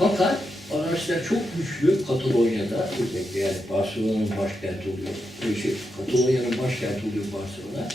Fakat anarşistler çok güçlü Katalonya'da, özellikle yani Barcelona'nın başkenti oluyor. Şey, Katalonya'nın başkenti oluyor Barcelona.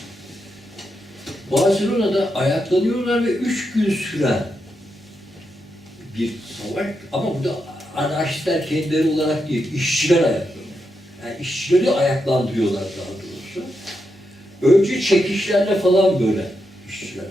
Barcelona'da ayaklanıyorlar ve üç gün süren bir savaş ama burada anarşistler kendileri olarak değil, işçiler ayaklanıyor. Yani işçileri ayaklandırıyorlar daha doğrusu. Önce çekişlerle falan böyle işçiler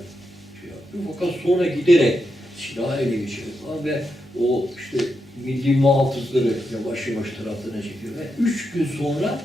şey yapıyor. Fakat sonra giderek silah ele geçiriyor falan ve o işte milli muhafızları yavaş yavaş taraflarına çekiyor. Ve üç gün sonra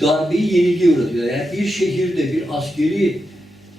darbeyi yenilgiye uğratıyor. Yani bir şehirde bir askeri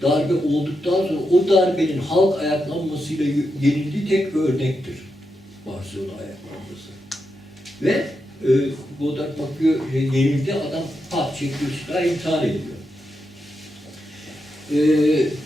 darbe olduktan sonra o darbenin halk ayaklanmasıyla yenildiği tek örnektir. Barcelona ayaklanması. Ve e, Godard bakıyor, e, yenildi, adam pat çekiyor silahı intihar ediyor. E,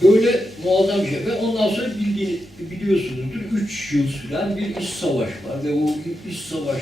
böyle muazzam bir şey. Ve ondan sonra bildiğini, biliyorsunuzdur, üç yıl süren bir iç savaş var. Ve o iç savaş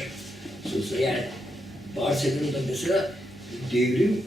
yani Barcelona'da mesela devrim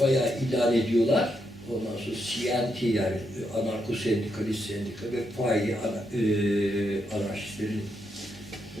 bayağı ilan ediyorlar. Ondan sonra CNT yani anarko sendikalist sendika ve FAI ana, e,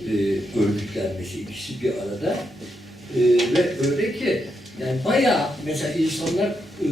e, örgütlenmesi ikisi bir arada. E, ve öyle ki yani bayağı mesela insanlar e,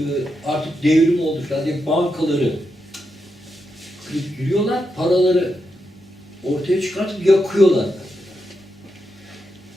artık devrim olduklar diye bankaları kırıp giriyorlar, paraları ortaya çıkartıp yakıyorlar.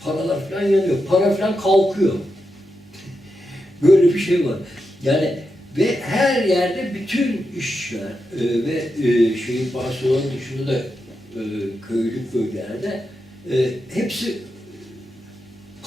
Paralar falan yanıyor, para falan kalkıyor. Böyle bir şey var. Yani ve her yerde bütün işler e, ve e, şeyin Barcelona dışında da e, köylük bölgelerde e, hepsi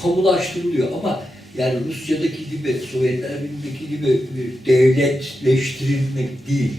kamulaştırılıyor ama yani Rusya'daki gibi, Sovyetler Birliği'ndeki gibi bir devletleştirilmek değil.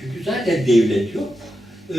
Çünkü zaten devlet yok. E,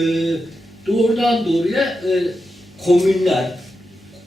doğrudan doğruya e, komünler,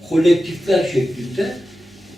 kolektifler şeklinde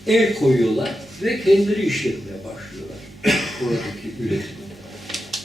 el koyuyorlar ve kendileri işletmeye başlıyorlar. Oradaki üretimi.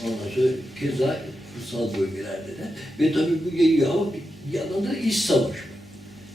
Ondan sonra keza kırsal bölgelerde de. Ve tabii bu geliyor ama bir, yandan da iç savaş var.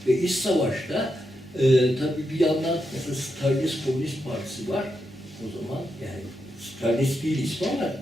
Ve iç savaşta e, tabii bir yandan Stalinist Komünist Partisi var. O zaman yani Stalinist değil ismi ama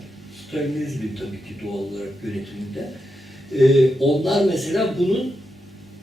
Stalinizm tabii ki doğal olarak yönetiminde. E, onlar mesela bunun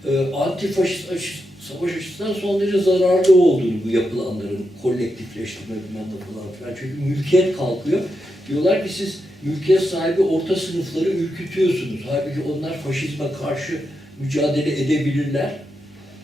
e, antifaşist aşı- savaş açısından son derece zararlı olduğunu bu yapılanların kolektifleştirme bilmem ne falan filan. Çünkü mülkiyet kalkıyor. Diyorlar ki siz mülkiyet sahibi orta sınıfları ürkütüyorsunuz. Halbuki onlar faşizme karşı mücadele edebilirler.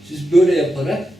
Siz böyle yaparak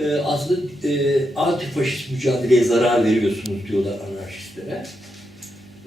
e, aslında e, antifaşist mücadeleye zarar veriyorsunuz diyorlar anarşistlere.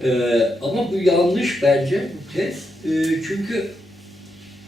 E, ama bu yanlış bence bu tez. E, çünkü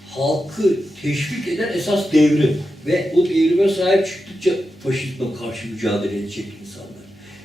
halkı teşvik eden esas devrim ve o devrime sahip çıktıkça faşizme karşı mücadele edecek insanlar.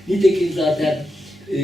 Nitekim zaten e,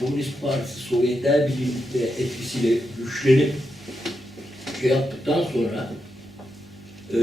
Komünist Partisi Sovyetler Birliği'nde etkisiyle güçlenip şey yaptıktan sonra e,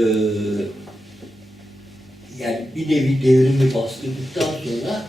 yani bir nevi devrimi bastırdıktan sonra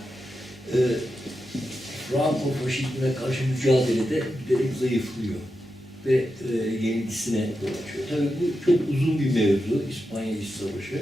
e, Franco faşizmine karşı mücadelede giderek zayıflıyor ve e, yenilgisine yol açıyor. Tabii bu çok uzun bir mevzu, İspanya İç Savaşı.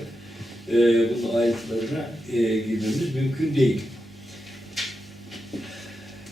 E, bunun ayrıntılarına e, girmemiz mümkün değil.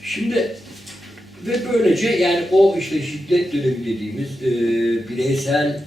Şimdi ve böylece yani o işte şiddet dönemi dediğimiz e, bireysel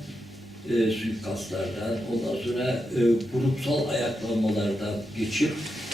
e, suikastlardan, ondan sonra e, grupsal ayaklanmalardan geçip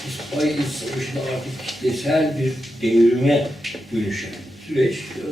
İspanya Savaşı'nda artık kitlesel bir devrime dönüşen süreç e,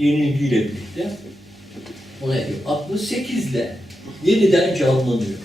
yenilgiyle birlikte ona yapıyor. 68 ile yeniden canlanıyor.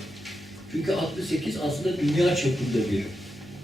Çünkü 68 aslında dünya çapında bir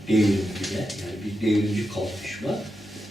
devrim yine, yani bir devrimci kalkışma.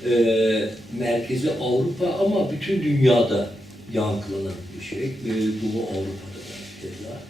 E, merkezi Avrupa ama bütün dünyada yankılanan bir şey. E, Doğu Avrupa'da da keza.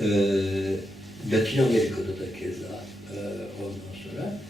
E, Latin Amerika'da da keza e, ondan sonra.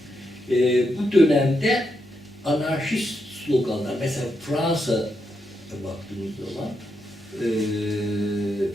E, bu dönemde anarşist sloganlar, mesela Fransa baktığımız zaman e,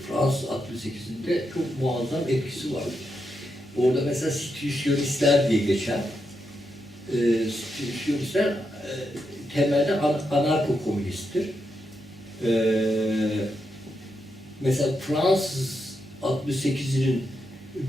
Fransız 68'inde çok muazzam etkisi var. Orada mesela stüdyonistler diye geçen e, stüdyonistler e, temelde an, anarko-komünisttir. E, mesela Fransız 68'inin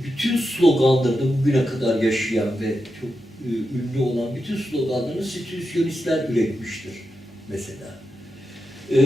bütün sloganlarını bugüne kadar yaşayan ve çok e, ünlü olan bütün sloganlarını stüdyonistler üretmiştir mesela. E,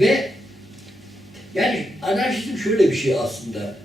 ve Yani anarşizm şöyle bir şey aslında.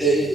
Ee,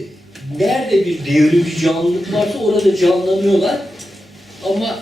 nerede bir devrimci canlılık varsa orada canlanıyorlar. Ama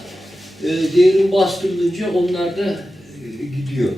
e, devrim bastırılınca onlar da e, gidiyor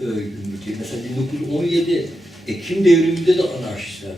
e. Mesela 1917 Ekim devriminde de anarşistler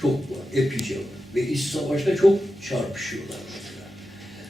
çok var, epeyce var. Ve iç savaşta çok çarpışıyorlar mesela.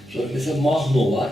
Sonra mesela Mahno var,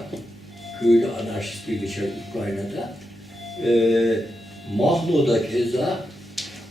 köylü anarşist diye geçer Ukrayna'da. Ee, Mahno'da keza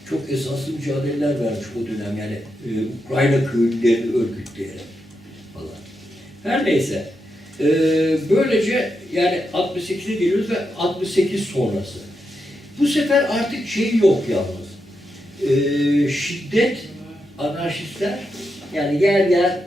çok esaslı mücadeleler vermiş o dönem yani e, Ukrayna köylülerini örgütleyerek falan. Her neyse. e, böylece yani 68'e geliyoruz ve 68 sonrası. Bu sefer artık şey yok yalnız. E, şiddet, anarşistler yani yer yer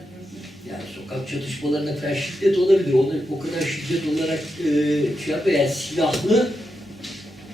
yani sokak çatışmalarına falan şiddet olabilir. Onlar o kadar şiddet olarak e, şey yapıyor. Yani silahlı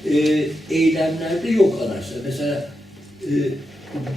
e, eylemlerde yok anarşistler. Mesela e,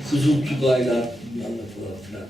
Kızıl Tugaylar falan filan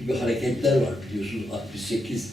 gibi hareketler var biliyorsunuz 68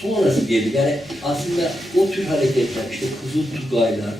sonrası geldi. Yani aslında o tür hareketler işte Kızıl Tugaylar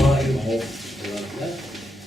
Maienhof falan filan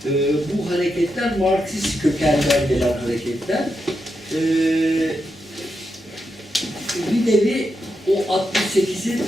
e, bu hareketler Marksist kökenden gelen hareketler e, bir nevi o 68'in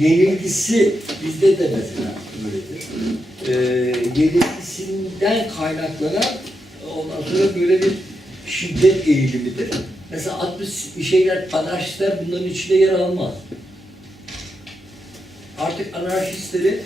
yenilgisi bizde de mesela böyledir. Ee, yenilgisinden kaynaklanan ondan sonra böyle bir şiddet eğilimidir. Mesela 60 bir şeyler anarşistler bunların içinde yer almaz. Artık anarşistleri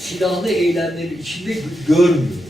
silahlı eylemlerin içinde gö- görmüyoruz.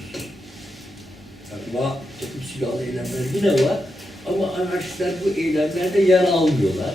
Bir takım silahlı eylemler yine var ama anarşistler bu eylemlerde yer almıyorlar.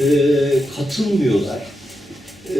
Ee, katılmıyorlar. Ee,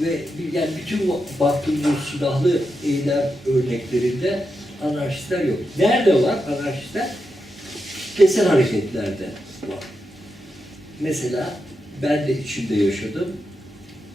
ve yani bütün baktığımız silahlı eylem örneklerinde anarşistler yok. Nerede var anarşistler? Kitlesel hareketlerde var. Mesela ben de içinde yaşadım.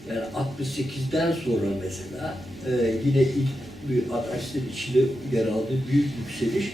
Yani 68'den sonra mesela e, yine ilk bir anarşistlerin içinde yer aldığı büyük yükseliş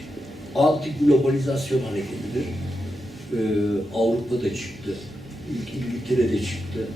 anti globalizasyon hareketidir. E, Avrupa'da çıktı. İlk İngiltere'de çıktı.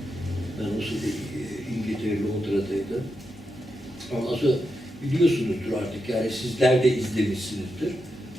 Ben o sırada e, İngiltere, Londra'daydım. Ondan sonra biliyorsunuzdur artık yani sizler de izlemişsinizdir.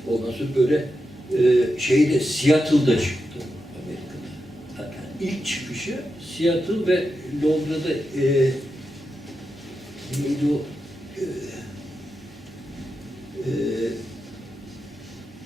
Ondan sonra böyle e, şeyde Seattle'da çıktı ilk çıkışı Seattle ve Londra'da e, neydi o e, e,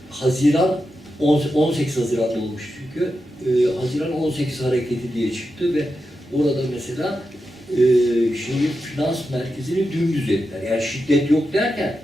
Haziran 10 18 Haziran'da olmuş çünkü. E, Haziran 18 hareketi diye çıktı ve orada mesela e, şehir finans merkezini dümdüz ettiler. Yani şiddet yok derken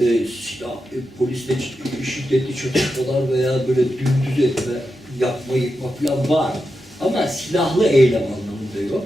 e, silah, e, polisle ciddi- şiddetli çatışmalar veya böyle dümdüz etme, yapma, yıkma falan var. Ama silahlı eylem anlamında yok.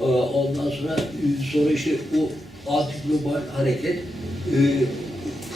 E, ondan sonra e, sonra işte o anti-global hareket e,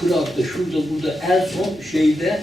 Prag'da, şurada, burada en son şeyde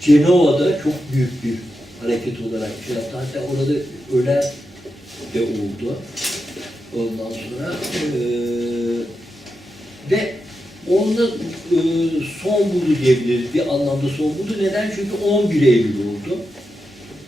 Cenova'da çok büyük bir hareket olarak şey yaptı. Hatta orada ölen de oldu. Ondan sonra eee ve onda eee, son buldu diyebiliriz. Bir anlamda son buldu. Neden? Çünkü 11 Eylül oldu.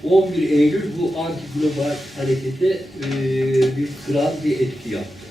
11 Eylül bu anti-global harekete eee, bir kıran bir etki yaptı.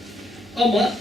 Ama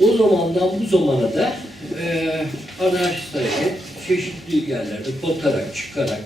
o zamandan bu zamana da eee anarşist hareket çeşitli yerlerde batarak, çıkarak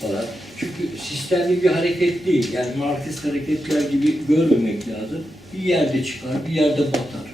falan. Çünkü sistemli bir hareket değil. Yani Marksist hareketler gibi görmemek lazım. Bir yerde çıkar, bir yerde batar.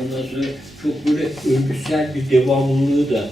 Ondan sonra çok böyle örgütsel bir devamlılığı da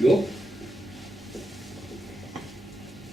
yok.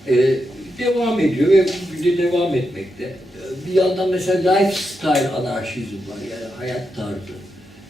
Ee, devam ediyor ve bugün de devam etmekte. Ee, Bir yandan mesela lifestyle anarşizm var yani hayat tarzı.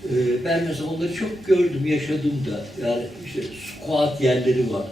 Ee, ben mesela onları çok gördüm, yaşadım da. Yani işte squat yerleri var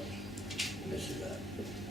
mesela.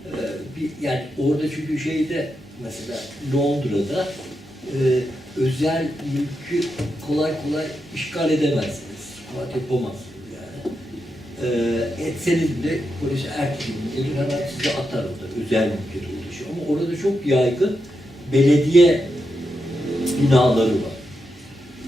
Ee, bir, yani orada çünkü şeyde mesela Londra'da e, özel mülkü kolay kolay işgal edemezsiniz. Squat yapamazsınız. Ee, etseniz bile polis ertesi gün gelir hemen sizi atar orada özel mülkiyet ulaşıyor. Ama orada çok yaygın belediye binaları var.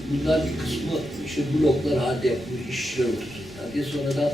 Bunlar bir kısmı işte bloklar halde yapılmış işçiler otursunlar diye sonradan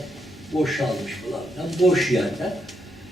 boşalmış falan. Yani boş yerler.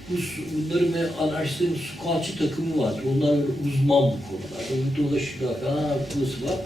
Bu, bunların anarşistlerin squatçı takımı var. Onlar uzman bu konularda. Dolaşıyorlar falan var.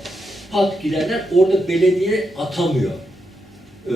pat girerler. Orada belediye atamıyor. Ee,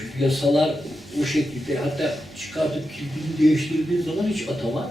çünkü yasalar o şekilde hatta çıkartıp kilidini değiştirdiği zaman hiç atamaz.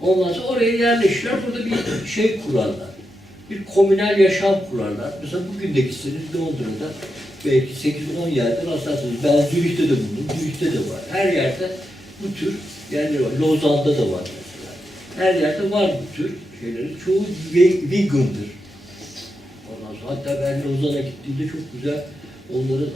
Ondan sonra oraya yerleşirler. Burada bir şey kurarlar. Bir komünel yaşam kurarlar. Mesela bugün de gitseniz Londra'da belki 8-10 yerde rastlarsınız. Ben Zürih'te de bulundum. Zürih'te de var. Her yerde bu tür yerleri var. Lozan'da da var mesela. Her yerde var bu tür şeyleri. Çoğu ve- vegan'dır. Ondan sonra hatta ben Lozan'a gittiğimde çok güzel onların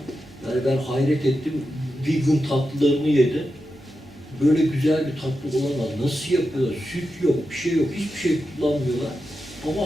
yani ben hayret ettim. Vegan tatlılarını yedim. Böyle güzel bir tatlı olamaz. Nasıl yapıyorlar? Süt yok, bir şey yok, hiçbir şey kullanmıyorlar. Ama.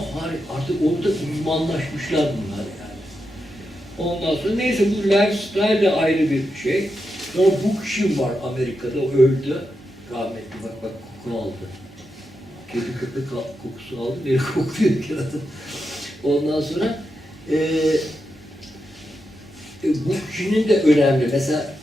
Artık orada uzmanlaşmışlar bunlar yani. Ondan sonra neyse bu lifestyle de ayrı bir şey. Sonra Bookchin var Amerika'da, öldü. Rahmetli bak bak koku aldı. Kedi köpek kokusu aldı, beni kokluyor kenarda. Ondan sonra eee e, Bookchin'in de önemli. Mesela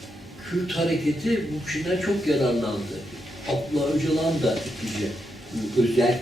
Kürt hareketi Bookchin'den çok yararlandı. Abdullah Öcalan da ikinci bu özel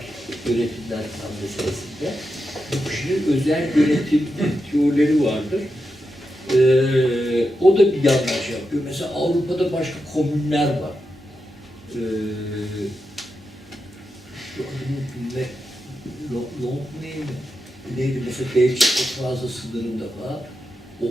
yönetimler meselesinde. Bookchin'in özel yönetim teorileri vardır. Ee, o da bir yanlış yapıyor. Mesela Avrupa'da başka komünler var. Ee, Lo- Long neydi? Neydi mesela Belçika Fransa sınırında falan. O,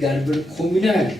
yani böyle komünel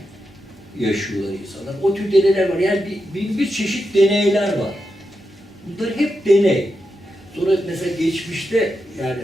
yaşıyorlar insanlar. O tür deneyler var. Yani bir, bin bir çeşit deneyler var. Bunlar hep deney. Sonra mesela geçmişte yani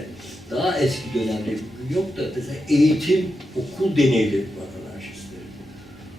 daha eski dönemde bugün yok da mesela eğitim, okul deneyleri var anarşistlerin.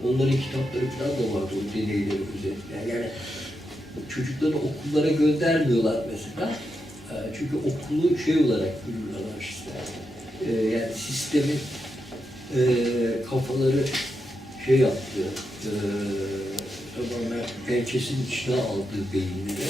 Onların kitapları falan da vardı o deneyleri özetleyen. Yani çocukları okullara göndermiyorlar mesela. Ee, Çünkü okulu şey olarak görür anarşistler. Ee, Yani sistemin e, kafaları şey yaptığı, e, tamamen pençesinin içine aldığı beyinleri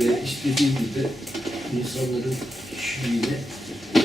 ve istediği gibi insanların kişiliğini e,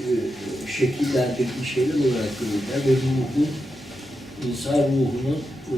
e, şekillendirdiği şeyler olarak görürler ve ruhun, insan ruhunun e,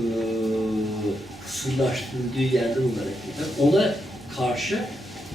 kısırlaştırıldığı yerler olarak görürler. Ona karşı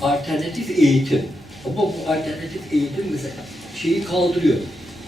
alternatif eğitim. Ama bu alternatif eğitim mesela şeyi kaldırıyor.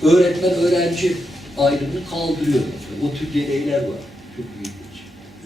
Öğretmen öğrenci ayrımını kaldırıyor mesela. O tür deneyler var. Çok ilginç.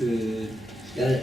Ee, yani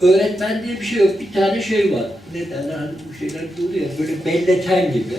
öğretmen diye bir şey yok. Bir tane şey var. Ne derler hani bu şeyler oluyor ya böyle belleten gibi.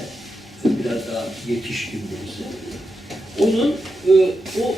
Biraz daha yetişkin birisi. Onun e, o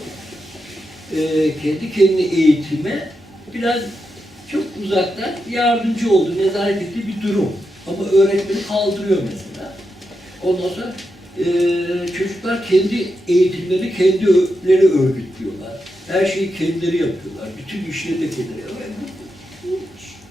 e, kendi kendine eğitime biraz çok uzaktan yardımcı oldu, nezaret ettiği bir durum. Ama öğretmeni kaldırıyor mesela. Ondan sonra e, çocuklar kendi eğitimleri kendileri örgütlüyorlar. Her şeyi kendileri yapıyorlar. Bütün işleri de kendileri yapıyorlar. Bu,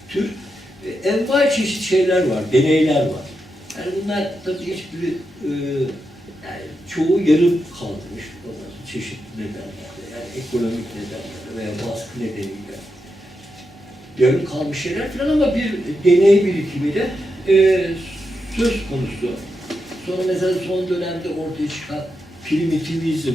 tür e, envai çeşit şeyler var, deneyler var. Yani bunlar tabii hiçbiri e, yani çoğu yarım kalmış sonra çeşitli nedenlerle. Yani ekonomik nedenlerle veya baskı nedeniyle yarım kalmış şeyler falan ama bir deney birikimi de e, söz konusu. Sonra mesela son dönemde ortaya çıkan primitivizm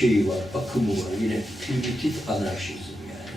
şeyi var, akımı var. Yine primitif anarşizm yani.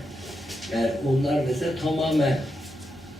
Yani onlar mesela tamamen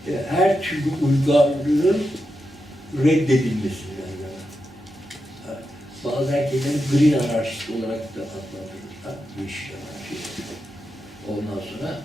e, her türlü uygarlığın reddedilmesinden yana. Ha, Bazı erkekler green anarşist olarak da adlandırılırlar. Yeşil anarşist. Ondan sonra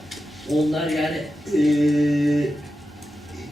onlar yani eee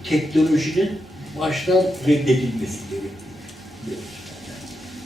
teknolojinin baştan reddedilmesi gerektiğini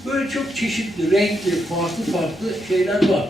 Böyle çok çeşitli, renkli, farklı farklı şeyler var.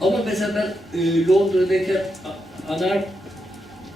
Ama mesela ben e, Londra'dayken a- anar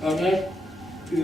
anar e,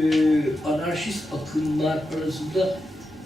anarşist akımlar arasında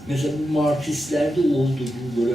mesela bu Marksistlerde olduğu gibi böyle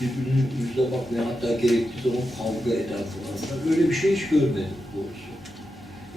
birbirinin yüzüne bakmayan hatta gerektiği zaman kavga eden falan. Böyle bir şey hiç görmedim doğrusu.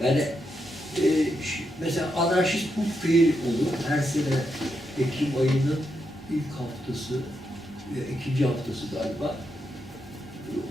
Yani e, mesela anarşist bu fair olur. Her sene Ekim ayının ilk haftası, e, ikinci haftası galiba.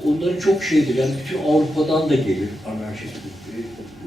Onların çok şeydir. Yani bütün Avrupa'dan da gelir anarşist fair.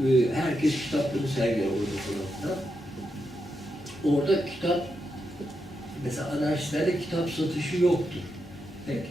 E, herkes kitaplarını sergiler orada falan filan. Orada kitap, mesela anarşistlerde kitap satışı yoktur. Pek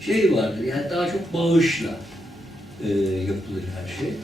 şey vardır, yani daha çok bağışla e, yapılır her şey.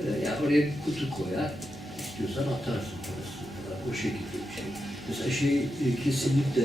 E, yani oraya bir kutu koyar, istiyorsan atarsın parasını falan. O şekilde bir şey. Mesela şey e, kesinlikle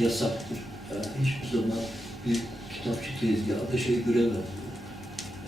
yasaktır. Yani hiçbir zaman bir kitapçı tezgahında şey göremez.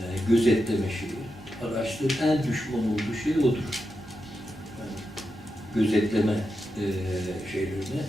Yani gözetleme şeyi. Araçların en düşman olduğu şey odur. Yani gözetleme e, şeylerine.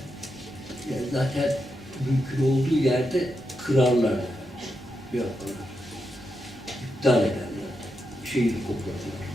Yani zaten mümkün olduğu yerde kırarlar. Yaparlar. İptal ederler. Şeyini kopyalarlar.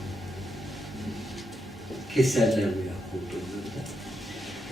Keserler veya kodlarını.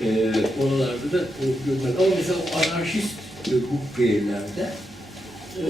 Ee, oralarda da o görmez. Ama mesela o anarşist e, hukuk verilerde e,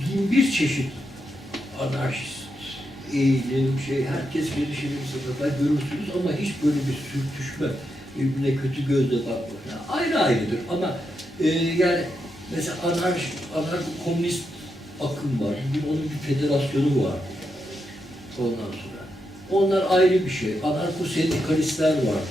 bin bir çeşit anarşist eğilim, şey, herkes gelişilir sokakta görürsünüz ama hiç böyle bir sürtüşme, birbirine kötü gözle bakmak. Yani ayrı ayrıdır ama e, yani mesela anarş, anarko-komünist akım var. Bugün onun bir federasyonu var. Ondan sonra. Onlar ayrı bir şey. Anarko-sendikalistler var.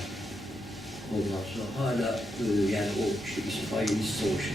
Ondan sonra hala e, yani o işte İsmailist Savaşı.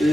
E,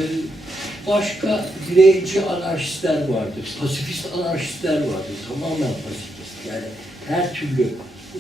başka bireyci anarşistler vardır. Pasifist anarşistler vardır. Tamamen pasifist. Yani her türlü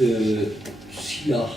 e, silah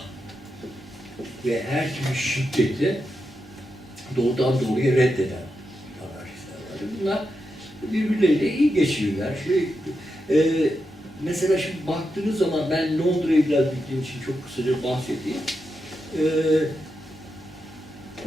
ve her türlü şiddeti doğrudan doğruya reddeden anarşistler vardır. Bunlar birbirleriyle iyi geçiyorlar. Şey, e, mesela şimdi baktığınız zaman ben Londra'yı biraz bildiğim için çok kısaca bahsedeyim. E,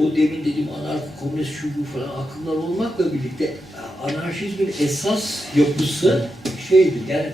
o demin dediğim anarko-komünist şu bu falan akımlar olmakla birlikte anarşizmin esas yapısı şeydir yani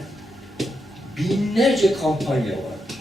binlerce kampanya vardır.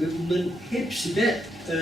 Ve bunların hepsi de e,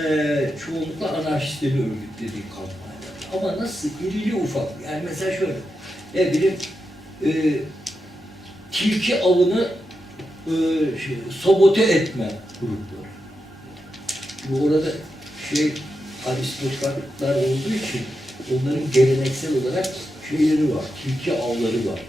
çoğunlukla anarşistleri örgütlediği kampanyalar. Ama nasıl irili ufak yani mesela şöyle ne bileyim e, tilki avını e, şey, sabote etme grupları. Bu orada şey aristokratlar olduğu için onların geleneksel olarak şeyleri var, tilki avları var.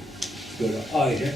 Böyle aile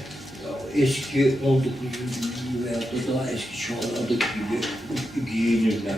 eski 19. yüzyıl veya da daha eski çağlardaki gibi giyinirler.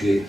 Şey,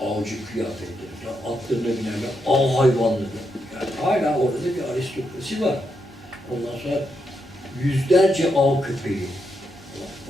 avcı kıyafetleri, atlarına binerler, av hayvanları. Yani hala orada bir aristokrasi var. Ondan sonra yüzlerce av köpeği.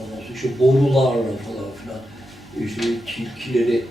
Ondan sonra işte borularla falan filan işte tilkileri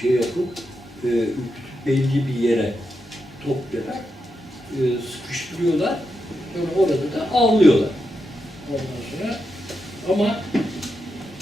şey yapıp e, belli bir yere toplayarak e, sıkıştırıyorlar. Sonra orada da avlıyorlar. Ondan sonra ama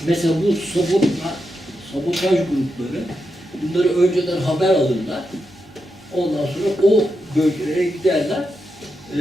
mesela bu sabotla, sabotaj grupları bunları önceden haber alırlar. Ondan sonra o bölgelere giderler. E,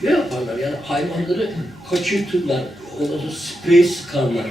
şey yaparlar yani hayvanları kaçırtırlar. Ondan sonra sprey sıkarlar.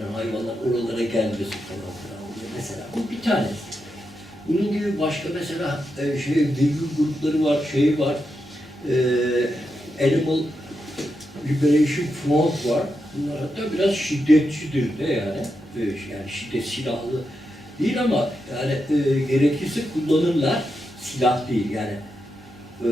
Yani hayvanlar oralara gelmesin falan filan mesela. Bu bir tanesi. Bunun gibi başka mesela e, şey virgül grupları var, şey var. E, Animal Liberation Front var. Bunlar hatta biraz şiddetçidir de yani. E, yani şiddet silahlı değil ama yani e, gerekirse kullanırlar. Silah değil yani. E,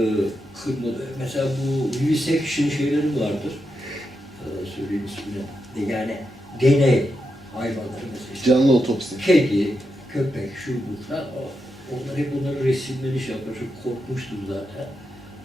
kırma, mesela bu vivisection şeyleri vardır. E, söyleyeyim ismini. Yani deney hayvanları mesela. işte Canlı otopsi. kedi, köpek, şu bu falan. o- Onlar hep onların resimlerini şey yapar. Çok korkmuştum zaten.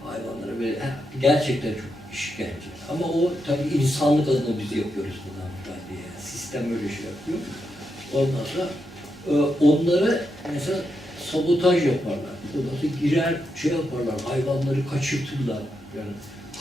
Hayvanlara böyle gerçekten çok işkence. Ama o tabii insanlık adına biz yapıyoruz diye. Yani sistem öyle şey yapıyor. Ondan sonra e, onları mesela sabotaj yaparlar. Sonra girer şey yaparlar, hayvanları kaçırtırlar. Yani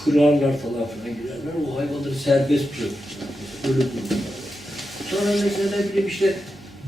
kırarlar falan filan girerler. O hayvanları serbest bırakırlar. Mesela Öyle durumlar var. Sonra mesela ne bileyim işte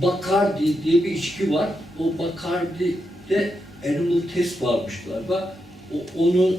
Bacardi diye bir içki var. O Bacardi'de animal test varmış galiba. O, onun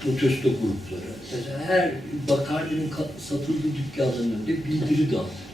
protesto grupları. Mesela her Bacardi'nin satıldığı dükkanların önünde bildiri dağıtıyor.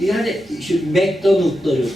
Yani işte McDonald'ları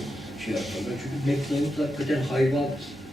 şey yaparlar. Çünkü McDonald's hakikaten hayvan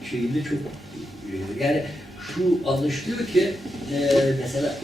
şeyinde çok yani şu anlaşılıyor ki e, mesela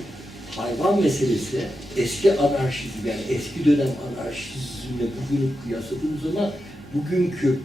hayvan meselesi eski anarşizm yani eski dönem anarşizmle bugünü kıyasladığımız zaman bugünkü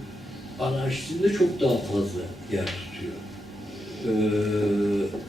anarşizmde çok daha fazla yer tutuyor. Ee,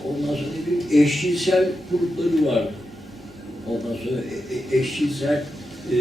ondan sonra ne bileyim eşcinsel grupları vardı. Ondan sonra e- e- eşcinsel e,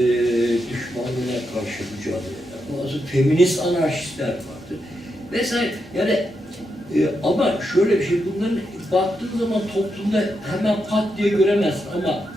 düşmanlığına karşı mücadele eden. Sonra feminist anarşistler vardı. Vesaire. Yani e, ama şöyle bir şey, bunların baktığın zaman toplumda hemen pat diye göremezsin ama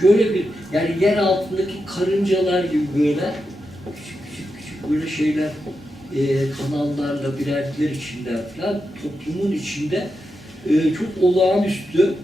şöyle bir yani yer altındaki karıncalar gibi böyle küçük küçük küçük böyle şeyler e, kanallar, labirentler içinden falan toplumun içinde e, çok olağanüstü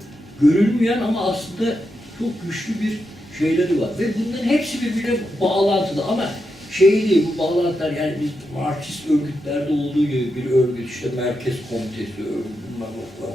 görülmeyen ama aslında çok güçlü bir şeyleri var. Ve bunların hepsi birbirine bağlantılı ama şey değil bu bağlantılar yani biz Marksist örgütlerde olduğu gibi bir örgüt işte merkez komitesi örgütü bunlar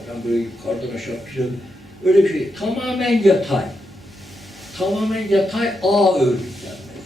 falan böyle yukarıdan aşağı piramit öyle bir şey tamamen yatay. Tamamen yatay ağ örgütlenme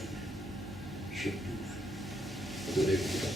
şeklinde. Böyle bir şey.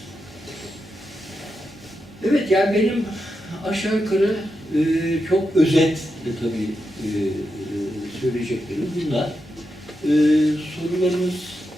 Evet yani benim aşağı yukarı e, çok özet tabii e, e, söyleyeceklerim bunlar. E, sorularınız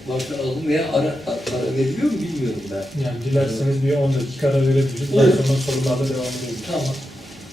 varsa alalım veya ara, ara veriliyor mu bilmiyorum ben. Yani dilerseniz bir 10 dakika ara verebiliriz. Daha Evet. sonra sorularla devam edebiliriz. Tamam.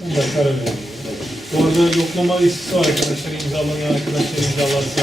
10 dakika ara verelim. Bu arada yoklama listesi var arkadaşlar. İmzalamayan arkadaşlar imzalarsa.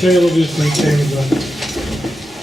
Çay alabilirsiniz. Çayımız var.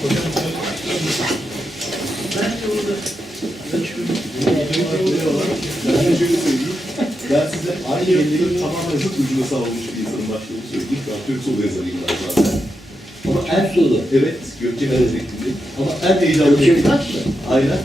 Hocam çay. Ben de orada. Ben şöyle söyleyeyim. Ben size aynı yerlerin tamamen zıt ucuna savrulmuş bir insanın başlığını söyleyeyim. Ben Türk solu yazarıyım ben zaten. Ama en solu. Evet, Gökçe Gazetesi'nde. Ama en heyecanlı... Gökçekat mı? Aynen.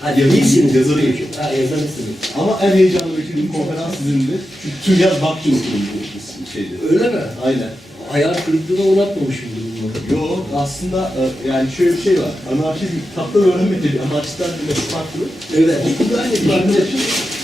Hadi Yazarı- değilsiniz. yazarıyım. Ha yazarısınız. Ama en heyecanlı bitirdiğim konferans sizinle. Çünkü tüm yaz Bakçı okudum bu şeyde. Öyle mi? Aynen. Hayal kırıklığına uğratmamışımdır bunu. Yo aslında e, yani şöyle bir şey var. Anarşizm kitaptan öğrenmek değil, anarşistler bile farklı. Evet. Okulda aynı bir arkadaşım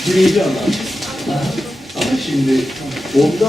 birinci anarşist. Ama şimdi onda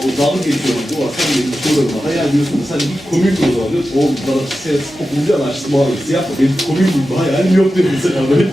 o dalga geçiyorum. Bu akşam benim sorularıma hayal diyorsun da sen bir kur o zaman diyorsun. Oğlum bana sen okulunca anarşist muhabbeti yapma. Benim komün kur bir hayalim yok diyor mesela böyle.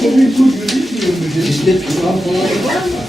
komün kur gibi bilmiyorum dedi. Sizde Turan falan var mı?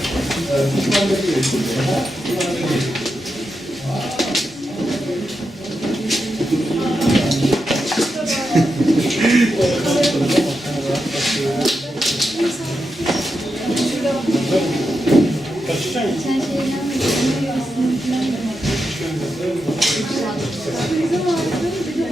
Turan'da değil. Ha? Turan'da değil. Taşıyacak mısın? Sen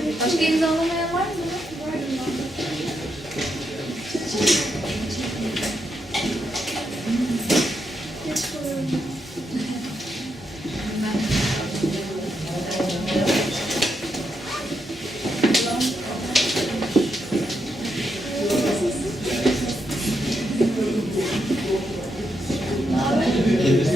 şey Başka imzalamayan var mı? Ay,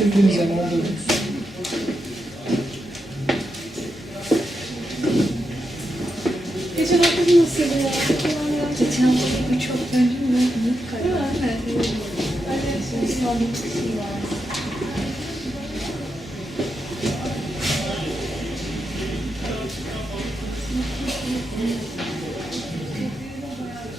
İletildiğiniz zaman orada